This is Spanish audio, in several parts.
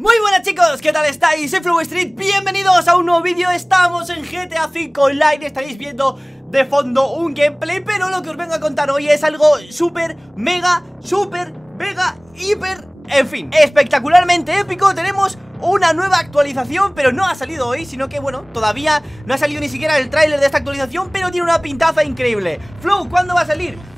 Muy buenas chicos, ¿qué tal estáis? Soy Flow Street, bienvenidos a un nuevo vídeo Estamos en GTA V Online, estaréis viendo de fondo un gameplay Pero lo que os vengo a contar hoy es algo súper, mega, súper, mega, hiper En fin, espectacularmente épico Tenemos una nueva actualización, pero no ha salido hoy, sino que, bueno, todavía no ha salido ni siquiera el tráiler de esta actualización, pero tiene una pintaza increíble. Flow, ¿cuándo va a salir?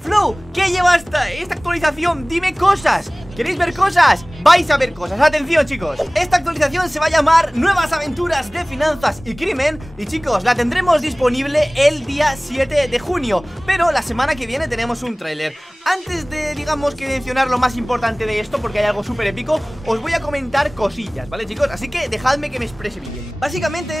Flow, ¿qué lleva esta, esta actualización? Dime cosas. ¿Queréis ver cosas? Vais a ver cosas, atención chicos. Esta actualización se va a llamar Nuevas aventuras de finanzas y crimen. Y chicos, la tendremos disponible el día 7 de junio. Pero la semana que viene tenemos un tráiler. Antes de, digamos, que mencionar lo más importante de esto Porque hay algo súper épico Os voy a comentar cosillas, ¿vale chicos? Así que dejadme que me exprese bien Básicamente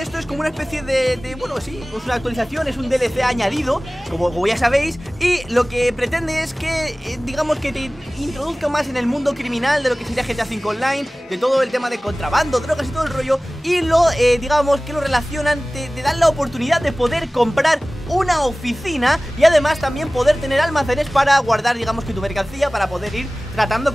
esto es como una especie de, bueno, sí, pues una actualización Es un DLC añadido, como, como ya sabéis Y lo que pretende es que, eh, digamos, que te introduzca más en el mundo criminal de lo que sería GTA 5 Online, de todo el tema de contrabando, drogas y todo el rollo, y lo, eh, digamos, que lo relacionan, te, dan la oportunidad de poder comprar una oficina y además también poder tener almacenes para guardar, digamos que tu mercancía, para poder ir tratando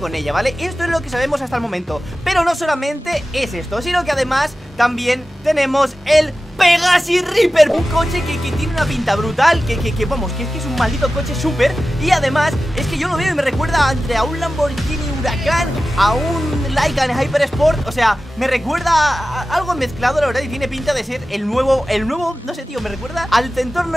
con ella, ¿vale? Esto es lo que sabemos hasta el momento, pero no solamente es esto, sino que además también tenemos el Pegasi Reaper Un coche que, tiene una pinta brutal que, que, vamos, que es que es un maldito coche súper Y además, es que yo lo veo y me recuerda entre a un Lamborghini Huracán A un Lycan Hyper Sport O sea, me recuerda algo mezclado, la verdad Y tiene pinta de ser el nuevo, el nuevo, no sé tío, me recuerda al Centorno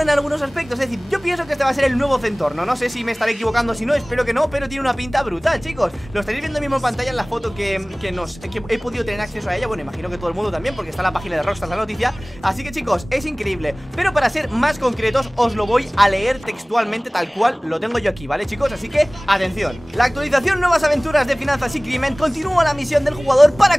en algunos aspectos. Es decir, yo pienso que este va a ser el nuevo Centorno. No sé si me estaré equivocando, si no, espero que no Pero tiene una pinta brutal, chicos. Lo estaréis viendo mismo en pantalla en la foto que, que, nos, que he podido tener acceso a ella. Bueno, imagino que todo el mundo también, porque está en la página de Rockstar la noticia. Así que chicos, es increíble. Pero para ser más concretos os lo voy a leer textualmente tal cual lo tengo yo aquí, ¿vale chicos? Así que, atención. La actualización Nuevas Aventuras de Finanzas y Crimen Continúa la misión del jugador para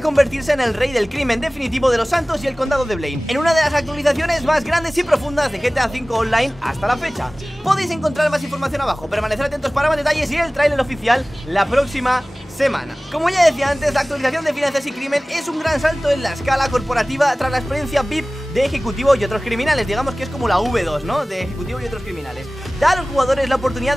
convertirse en el rey del crimen definitivo de los Santos y el condado de Blaine. En una de las actualizaciones más grandes y profundas de GTA V Online hasta la fecha. Podéis encontrar más información abajo. Permanecer atentos para más detalles y el tráiler oficial la próxima semana. Como ya decía antes, la actualización de Finanzas y Crimen es un gran salto en la escala corporativa tras la experiencia VIP de Ejecutivo y otros criminales. Digamos que es como la V2, ¿no? De Ejecutivo y otros criminales. Da a los jugadores la oportunidad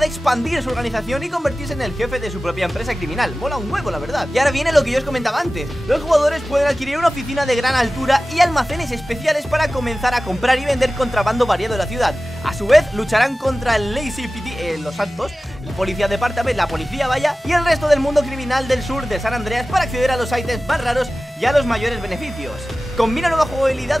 de expandir su organización y convertirse en el jefe de su propia empresa criminal. Mola un huevo, la verdad. Y ahora viene lo que yo os comentaba antes. Los jugadores pueden adquirir una oficina de gran altura y almacenes especiales para comenzar a comprar y vender contrabando variado de la ciudad. A su vez, lucharán contra el Lazy City, eh, los Santos, la policía departament, la policía vaya y el resto del mundo criminal del sur de San Andreas para acceder a los ítems más raros y a los mayores beneficios. Combina nueva jugabilidad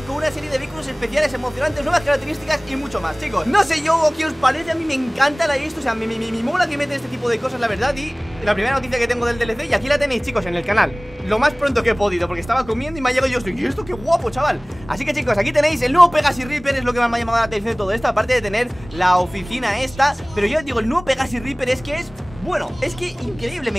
con una serie de vehículos especiales emocionantes, nuevas características y mucho más, chicos. No sé yo qué os parece, a mí me encanta la esto, o sea, mi, mi, mi, mola que mete este tipo de cosas, la verdad, y la primera noticia que tengo del DLC, y aquí la tenéis, chicos, en el canal. Lo más pronto que he podido, porque estaba comiendo y me ha llegado yo estoy, ¿y esto qué guapo, chaval? Así que, chicos, aquí tenéis el nuevo Pegasi Reaper, es lo que más me ha llamado la atención de todo esto, aparte de tener la oficina esta, pero yo os digo, el nuevo Pegasi Reaper es que es bueno, es que increíble, me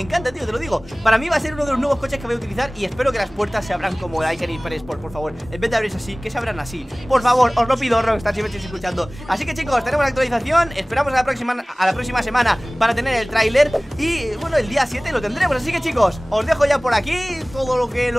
encanta, tío, te lo digo. Para mí va a ser uno de los nuevos coches que voy a utilizar Y espero que las puertas se abran como la Icon Hyper Sport, por favor. En vez de abrirse así, que se abran así. Por favor, os lo pido, Rockstar, si me estáis escuchando. Así que chicos, tenemos la actualización. Esperamos a la próxima, a la próxima semana para tener el tráiler. Y bueno, el día 7 lo tendremos. Así que chicos, os dejo ya por aquí Todo lo que,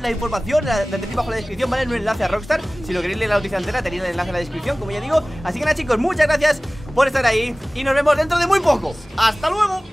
la información La, tendréis bajo la descripción, ¿vale? Un enlace a Rockstar. Si lo queréis leer la noticia entera, tenéis el enlace en la descripción, como ya digo. Así que nada chicos, muchas gracias por estar ahí Y nos vemos dentro de muy poco ¡Hasta luego!